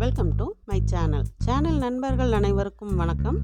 Welcome to my channel channel நண்பர்கள் அனைவருக்கும் வணக்கம்.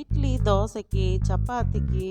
இட்லி தோசைக்கு சப்பாத்திக்கு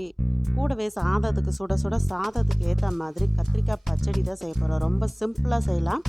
கூடவே சாதத்துக்கு சுட சுட சாதத்துக்கு ஏற்ற மாதிரி கத்திரிக்காய் பச்சடி தான் செய்ய போகிறோம் ரொம்ப சிம்பிளாக செய்யலாம்.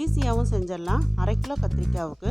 ஈஸியாகவும் செஞ்சிடலாம். அரை கிலோ கத்திரிக்காவுக்கு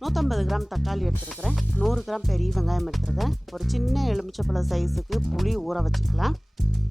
நூற்றம்பது கிராம் தக்காளி எடுத்துருக்கிறேன். நூறு கிராம் பெரிய வெங்காயம் எடுத்துருக்கேன் ஒரு சின்ன எலுமிச்சப்பழம் சைஸுக்கு புளி ஊற வச்சுக்கலாம்.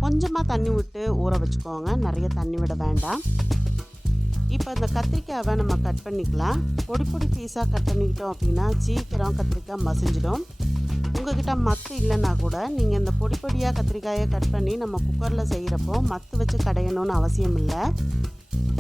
கொஞ்சமாக தண்ணி விட்டு ஊற வச்சுக்கோங்க. நிறைய தண்ணி விட வேண்டாம். இப்போ இந்த கத்திரிக்காவை நம்ம கட் பண்ணிக்கலாம். பொடி பொடி பீஸாக கட் பண்ணிக்கிட்டோம் அப்படின்னா சீக்கிரம் கத்திரிக்காய் மசிஞ்சிடும். உங்ககிட்ட மத்து இல்லைன்னா கூட நீங்கள் இந்த பொடி பொடியாக கத்திரிக்காயை கட் பண்ணி நம்ம குக்கரில் செய்கிறப்போ மத்து வச்சு கடையணும்னு அவசியம் இல்லை.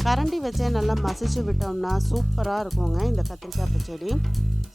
கரண்டி வச்சே நல்லா மசிச்சு விட்டோம்னா சூப்பராக இருக்குங்க இந்த கத்திரிக்காய் பச்சடி.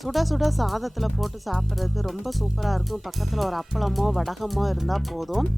சுட சுட சாதத்தில் போட்டு சாப்பிட்றதுக்கு ரொம்ப சூப்பராக இருக்கும். பக்கத்தில் ஒரு அப்பளமோ வடகமோ இருந்தால் போதும்.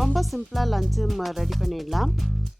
ரொம்ப சிம்பிளாக லஞ்சு ரெடி பண்ணிடலாம்.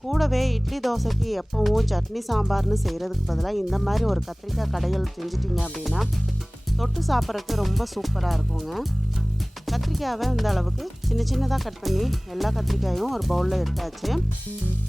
கூடவே இட்லி தோசைக்கு எப்போவும் சட்னி சாம்பார்னு செய்கிறதுக்கு பதிலாக இந்த மாதிரி ஒரு கத்திரிக்காய் கடைகள் செஞ்சிட்டிங்க அப்படின்னா தொட்டு சாப்பிட்றதுக்கு ரொம்ப சூப்பராக இருக்குங்க. கத்திரிக்காவை இந்த அளவுக்கு சின்ன சின்னதாக கட் பண்ணி எல்லா கத்திரிக்காயும் ஒரு பவுலில் எடுத்தாச்சு.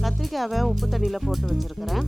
கத்திரிக்காவை உப்பு தண்ணியில் போட்டு வச்சுருக்கிறேன்.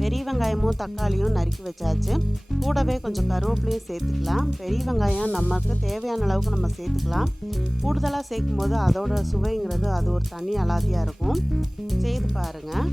பெரிய வெங்காயமும் தக்காளியும் நறுக்கி வச்சாச்சு. கூடவே கொஞ்சம் கருவேப்பிலையும் சேர்த்துக்கலாம். பெரிய வெங்காயம் நமக்கு தேவையான அளவுக்கு நம்ம சேர்த்துக்கலாம். கூடுதலாக சேர்க்கும் போது அதோட சுவைங்கிறது அது ஒரு தனி அலாதியாக இருக்கும். செய்து பாருங்கள்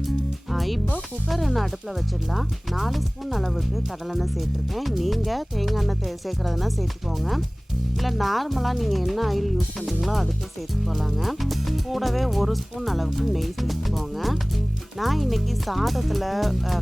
இப்போ குக்கர் நான் அடுப்பில் வச்சிடலாம். நாலு ஸ்பூன் அளவுக்கு கடலெண்ணெய் சேர்த்துருக்கேன். நீங்கள் தேங்காய் எண்ணெய் தே சேர்க்குறதுனா சேர்த்துக்கோங்க. இல்லை நார்மலாக நீங்கள் என்ன ஆயில் யூஸ் பண்ணுறீங்களோ அதுக்கு சேர்த்துக்கோலாங்க. கூடவே ஒரு ஸ்பூன் அளவுக்கு நெய் சேர்த்துக்கோங்க. நான் இன்றைக்கி சாதத்தில்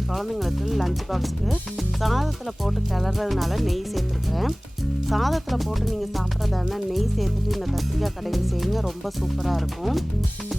குழந்தைங்களுக்கு லஞ்ச் பாக்ஸுக்கு சாதத்தில் போட்டு கிளறதுனால நெய் சேர்த்துருக்குறேன். சாதத்தில் போட்டு நீங்கள் சாப்பிட்றதான நெய் சேர்த்துட்டு இந்த கத்திரிக்காய் கடையில் செய்யுங்க ரொம்ப சூப்பராக இருக்கும்.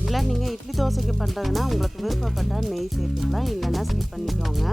இல்லை நீங்கள் இட்லி தோசைக்கு பண்ணுறதுனா உங்களுக்கு விருப்பப்பட்டால் நெய் சேர்த்துக்கலாம் இல்லைன்னா ஸ்கிப் பண்ணிக்கோங்க.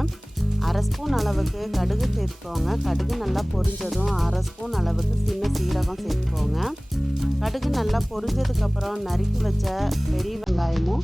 அரை ஸ்பூன் அளவுக்கு கடுகு சேர்த்துக்கோங்க. கடுகு நல்லா பொரிஞ்சதும் அரை ஸ்பூன் அளவுக்கு சின்ன சீரகம் சேர்த்து சேர்த்துக்கோங்க கடுகு நல்லா பொரிஞ்சதுக்கப்புறம் நறுக்கி வச்ச பெரிய வெங்காயமும்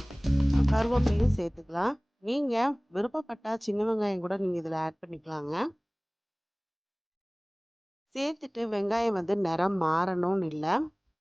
கருவேப்பிலையும் சேர்த்துக்கலாம். நீங்கள் விருப்பப்பட்டால் சின்ன வெங்காயம் கூட நீங்கள் இதில் ஆட் பண்ணிக்கலாங்க. சேர்த்துட்டு வெங்காயம் வந்து நிறம் மாறணும்னு இல்லை.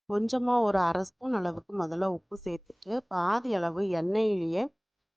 கொஞ்சமாக ஒரு அரை ஸ்பூன் அளவுக்கு முதல்ல உப்பு சேர்த்துட்டு பாதி அளவு எண்ணெயிலேயே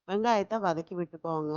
வெங்காயத்தை வதக்கி விட்டுக்கோங்க.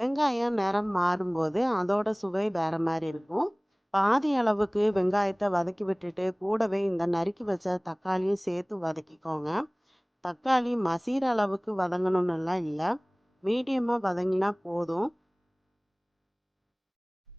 வெங்காயம் நிறம் மாறும்போது அதோட சுவை வேற மாதிரி இருக்கும். பாதி அளவுக்கு வெங்காயத்தை வதக்கி விட்டுட்டு கூடவே இந்த நறுக்கி வச்ச தக்காளியும் சேர்த்து வதக்கிக்கோங்க. தக்காளி மசீர அளவுக்கு வதங்கணும்னுலாம் இல்லை. மீடியமாக வதங்கினா போதும்.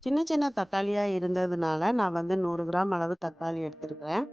சின்ன சின்ன தக்காளியாக இருந்ததுனால நான் வந்து நூறு கிராம் அளவு தக்காளி எடுத்துருக்கிறேன்.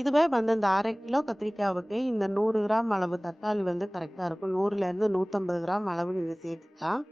இதுவே வந்து இந்த அரை கிலோ கத்திரிக்காவுக்கு இந்த நூறு கிராம் அளவு தக்காளி வந்து கரெக்டாக இருக்கும். நூறுலேருந்து நூற்றம்பது கிராம் அளவு நீங்கள் சேர்த்துக்கலாம்.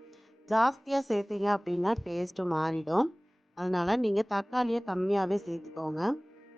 ஜாஸ்தியாக சேர்த்தீங்க அப்படின்னா டேஸ்ட்டு மாறிடும். அதனால் நீங்கள் தக்காளியை கம்மியாகவே சேர்த்துக்கோங்க.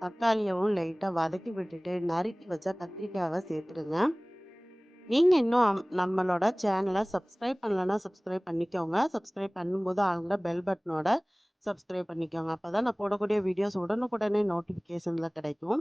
தக்காளியவும் லைட்டாக வதக்கி விட்டுட்டு நறுக்கி வச்சா கத்திரிக்காவை சேர்த்துடுங்க. நீங்கள் இன்னும் நம்மளோட சேனலை சப்ஸ்கிரைப் பண்ணலன்னா சப்ஸ்கிரைப் பண்ணிக்கோங்க. சப்ஸ்கிரைப் பண்ணும்போது அவங்க பெல் பட்டனோட சப்ஸ்கிரைப் பண்ணிக்கோங்க. அப்போ தான் நான் போடக்கூடிய வீடியோஸ் உடனுக்குடனே நோட்டிஃபிகேஷனில் கிடைக்கும்.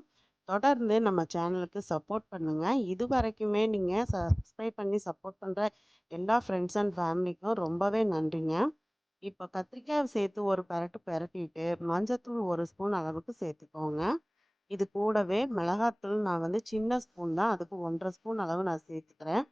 தொடர்ந்து நம்ம சேனலுக்கு சப்போர்ட் பண்ணுங்கள் இது வரைக்குமே நீங்கள் சப்ஸ்கிரைப் பண்ணி சப்போர்ட் பண்ணுற எல்லா ஃப்ரெண்ட்ஸ் அண்ட் ஃபேமிலிக்கும் ரொம்பவே நன்றிங்க. இப்போ கத்திரிக்காய் சேர்த்து ஒரு பரட்டு பரட்டிட்டு மஞ்சத்தூள் ஒரு ஸ்பூன் அளவுக்கு சேர்த்துக்கோங்க. இது கூடவே மிளகாத்தூள் நான் வந்து சின்ன ஸ்பூன் தான் அதுக்கு ஒன்றரை ஸ்பூன் அளவு நான் சேர்த்துக்கிறேன்.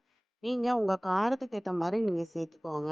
நீங்கள் உங்கள் காரத்துக்கு ஏற்ற மாதிரி நீங்கள் சேர்த்துக்கோங்க.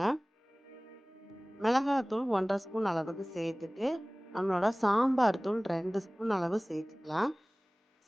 மிளகாத்தூள் ஒன்றரை ஸ்பூன் அளவுக்கு சேர்த்துட்டு நம்மளோட சாம்பார் தூள் ரெண்டு ஸ்பூன் அளவு சேர்த்துக்கலாம்.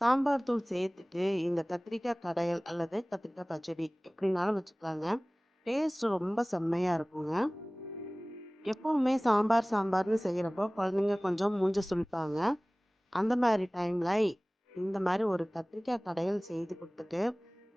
சாம்பார் தூள் சேர்த்துட்டு இந்த கத்திரிக்காய் கடையல் அல்லது கத்திரிக்காய் பச்சடி எப்படினாலும் வச்சுக்கலாங்க. டேஸ்ட் ரொம்ப செம்மையாக இருக்குங்க. எப்போவுமே சாம்பார் சாம்பார்னு செய்கிறப்போ குழந்தைங்க கொஞ்சம் மூஞ்ச சுழிப்பாங்க அந்த மாதிரி டைமில் இந்த மாதிரி ஒரு கத்திரிக்காய் கடையல் செய்து கொடுத்துட்டு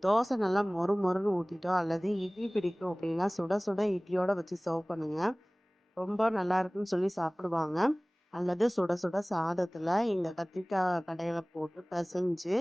தோசை நல்லா மொறு மொறுன்னு ஊற்றிட்டோ அல்லது இட்லி பிடிக்கும் அப்படின்னா சுட சுட இட்லியோட வச்சு சர்வ் பண்ணுங்கள் ரொம்ப நல்லா இருக்குன்னு சொல்லி சாப்பிடுவாங்க. அல்லது சுட சுட சாதத்தில் இந்த கத்திரிக்காய் கடையில் போட்டு பிசைஞ்சு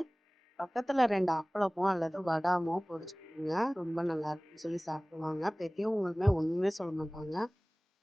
பக்கத்தில் ரெண்டு அப்பளமோ அல்லது வடாமோ பொரிச்சுக்கோங்க. ரொம்ப நல்லா இருக்குன்னு சொல்லி சாப்பிடுவாங்க. பெரியவங்களுமே ஒன்றுமே சொல்ல மாட்டாங்க.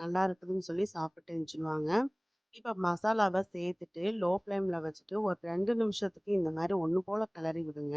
நல்லா இருக்குதுன்னு சொல்லி சாப்பிட்டு சொல்லுவாங்க இப்போ மசாலாவை சேர்த்துட்டு லோ ஃப்ளேமில் வச்சுட்டு ஒரு ரெண்டு நிமிஷத்துக்கு இந்த மாதிரி ஒன்று போல் கிளறி விடுங்க.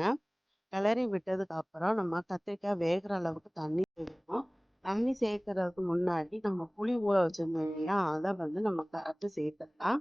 கிளறி விட்டதுக்கு அப்புறம் நம்ம கத்திரிக்காய் வேகிற அளவுக்கு தண்ணி சேர்க்கணும் தண்ணி சேர்க்கறதுக்கு முன்னாடி நம்ம புளி ஊற வச்சிருந்தோம் இல்லையா? அதை வந்து நம்ம கரைச்சி சேர்த்துக்கலாம்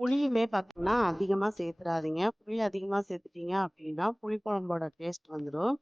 புளியுமே பார்த்தோம்னா அதிகமாக சேர்த்துடாதீங்க புளி அதிகமாக சேர்த்துட்டீங்க அப்படின்னா புளி குழம்போட டேஸ்ட் வந்துடும்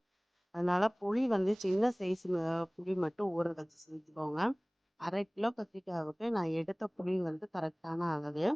அதனால் புளி வந்து சின்ன சைஸ் புளி மட்டும் ஊற வச்சு செஞ்சுக்கோங்க. அரை கிலோ கத்திரிக்காவுக்கு நான் எடுத்த புளி வந்து கரெக்டான அளவு.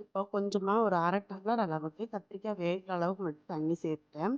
இப்போ கொஞ்சமாக ஒரு அரை டம்ளர் அளவுக்கு கத்திரிக்காய் வேகிற அளவுக்கு மட்டும் தண்ணி சேர்த்துட்டேன்.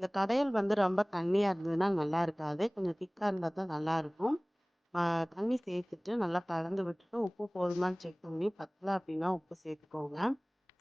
இந்த கடையல் வந்து ரொம்ப தண்ணியாக இருந்ததுன்னா நல்லா இருக்காது. கொஞ்சம் திக்காக இருந்தால் தான் நல்லாயிருக்கும் தண்ணி சேர்த்துட்டு நல்லா கலந்து விட்டுட்டு உப்பு போதுமான்னு செக் பண்ணி பத்தலை அப்படின்னா உப்பு சேர்த்துக்கோங்க.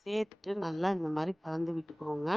சேர்த்துட்டு நல்லா இந்த மாதிரி கலந்து விட்டுக்கோங்க.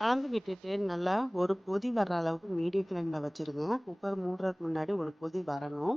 கலந்து விட்டுட்டு நல்லா ஒரு கொதி வர்ற அளவுக்கு மீடியம் ஃப்ளேமில் வச்சுருங்க. குக்கர் மூடுறதுக்கு முன்னாடி ஒரு கொதி வரணும்.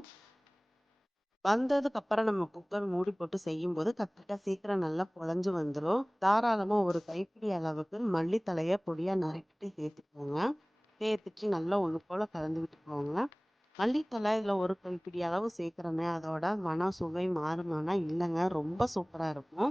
வந்ததுக்கு அப்புறம் நம்ம குக்கர் மூடி போட்டு செய்யும்போது கத்திரிக்காய் சீக்கிரம் நல்லா குழஞ்சு வந்துடும் தாராளமாக ஒரு கைப்பிடி அளவுக்கு மல்லித்தலையை பொடியாக நறுக்கிட்டு சேர்த்துக்கோங்க. சேர்த்துட்டு நல்லா ஒன்று போல் கலந்து விட்டுக்கோங்க. மல்லித்தலை இதில் ஒரு கைப்பிடி அளவு சேர்க்குறோமே அதோட மனம் சுவை மாறுமானா இல்லைங்க ரொம்ப சூப்பராக இருக்கும்.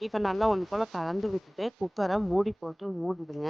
இப்போ நல்லா ஒன்று போல் கலந்து விட்டுட்டு குக்கரை மூடி போட்டு மூடிடுங்க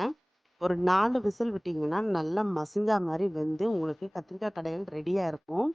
ஒரு நாலு விசில் விட்டிங்கன்னா நல்லா மசிஞ்சா மாதிரி வெந்து உங்களுக்கு கத்திரிக்காய் கடைகள் ரெடியாக இருக்கும்.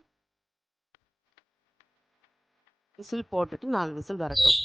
விசில் போட்டுட்டு நாலு விசில் வரட்டும்.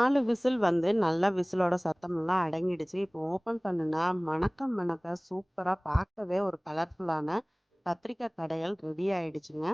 நாலு விசில் வந்து நல்லா விசிலோட சத்தமெல்லாம் அடங்கிடுச்சு. இப்போ ஓப்பன் பண்ணுனா மணக்கம் மணக்க சூப்பராக பார்க்கவே ஒரு கலர்ஃபுல்லான கத்திரிக்காய் கடைகள் ரெடி ஆயிடுச்சுங்க.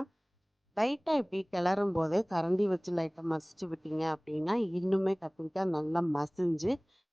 லைட்டாக இப்படி கிளறும் போதே கரண்டி வச்சு லைட்டாக மசிச்சு விட்டீங்க அப்படின்னா இன்னுமே கத்திரிக்காய் நல்லா மசிஞ்சு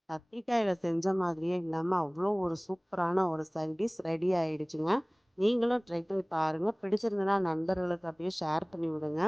கத்திரிக்காயில் செஞ்ச மாதிரியே இல்லாமல் அவ்வளோ ஒரு சூப்பரான ஒரு சர்வீஸ் ரெடி ஆயிடுச்சுங்க. நீங்களும் ட்ரை பண்ணி பாருங்கள் பிடிச்சிருந்தனா நண்பர்களுக்கு அப்படியே ஷேர் பண்ணி விடுங்க.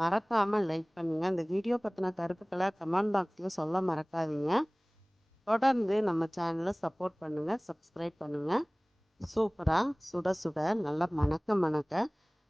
மறக்காமல் லைக் பண்ணுங்கள் இந்த வீடியோ பற்றின கருத்துக்களை கமெண்ட் பாக்ஸில் சொல்ல மறக்காதீங்க. தொடர்ந்து நம்ம சேனலை சப்போர்ட் பண்ணுங்கள் சப்ஸ்கிரைப் பண்ணுங்கள் சூப்பராக சுட சுட நல்லா மணக்க மணக்க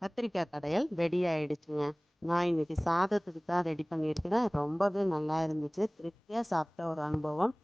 கத்திரிக்காய் கடையல் ரெடி ஆகிடுச்சுங்க நான் இன்றைக்கி சாதத்துக்கு தான் ரெடி பண்ணியிருக்கிறேன். ரொம்பவே நல்லா இருந்துச்சு. திருப்தியாக சாப்பிட்ட ஒரு அனுபவம்.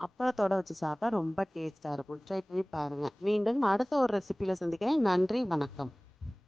அப்பளத்தோடு வச்சு சாப்பிட்டா ரொம்ப டேஸ்ட்டாக இருக்கும். ட்ரை பண்ணி பாருங்கள் மீண்டும் அடுத்த ஒரு ரெசிப்பியில் சந்திக்கிறேன். நன்றி வணக்கம்.